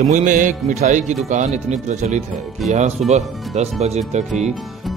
जमुई में एक मिठाई की दुकान इतनी प्रचलित है कि यहाँ सुबह 10 बजे तक ही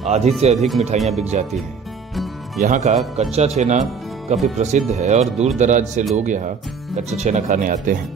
आधी से अधिक मिठाइयाँ बिक जाती हैं। यहाँ का कच्चा छेना काफ़ी प्रसिद्ध है और दूर दराज से लोग यहाँ कच्चा छेना खाने आते हैं।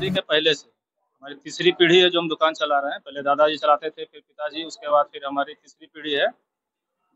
ठीक है, पहले से। हमारी तीसरी पीढ़ी है जो हम दुकान चला रहे हैं। पहले दादाजी चलाते थे, फिर पिताजी, उसके बाद फिर हमारी तीसरी पीढ़ी है,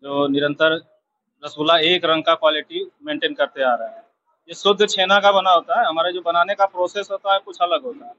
जो निरंतर रसगुल्ला एक रंग का क्वालिटी मेंटेन करते आ रहे हैं। ये शुद्ध छेना का बना होता है, हमारे जो बनाने का प्रोसेस होता है, कुछ अलग होता है।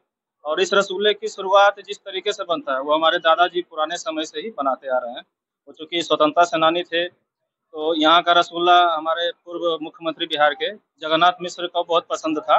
और इस रसगुल्ले की शुरुआत जिस तरीके से बनता है, वो हमारे दादाजी पुराने समय से ही बनाते आ रहे हैं। वो चूँकि स्वतंत्रता सेनानी थे तो यहाँ का रसगुल्ला हमारे पूर्व मुख्यमंत्री बिहार के जगन्नाथ मिश्र को बहुत पसंद था।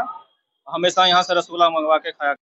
हमेशा यहाँ से रसगुल्ला मंगवा के खाया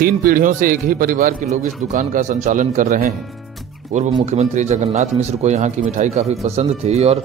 तीन पीढ़ियों से एक ही परिवार के लोग इस दुकान का संचालन कर रहे हैं। पूर्व मुख्यमंत्री जगन्नाथ मिश्र को यहाँ की मिठाई काफ़ी पसंद थी और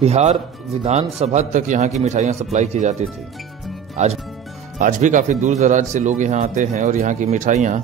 बिहार विधानसभा तक यहाँ की मिठाइयाँ सप्लाई की जाती थी। आज आज भी काफ़ी दूर दराज से लोग यहाँ आते हैं और यहाँ की मिठाइयाँ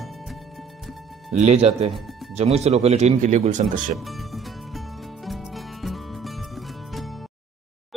ले जाते हैं। जमुई से लोकल एटीन के लिए गुलशन कश्यप।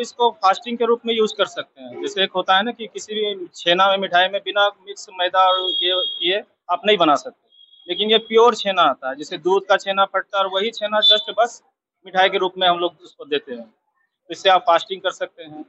इसको फास्टिंग के रूप में यूज़ कर सकते हैं। जैसे एक होता है ना कि किसी भी छेना में, मिठाई में बिना मिक्स मैदा और ये किए आप नहीं बना सकते। लेकिन ये प्योर छेना आता है, जैसे दूध का छेना फटता है और वही छेना जस्ट बस मिठाई के रूप में हम लोग उसको देते हैं। तो इससे आप फास्टिंग कर सकते हैं।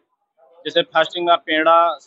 जैसे फास्टिंग में आप पेड़ा,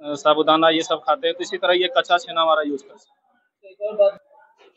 साबुदाना ये सब खाते हैं तो इसी तरह ये कच्चा छेना हमारा यूज़ कर सकते हैं।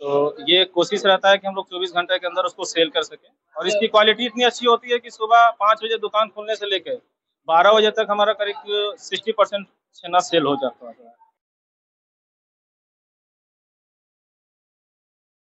तो ये कोशिश रहता है कि हम लोग 24 घंटे के अंदर उसको सेल कर सकें। और इसकी क्वालिटी इतनी अच्छी होती है कि सुबह पाँच बजे दुकान खोलने से लेकर बारह बजे तक हमारा करीब सिक्सटी परसेंट छेना सेल हो जाता है।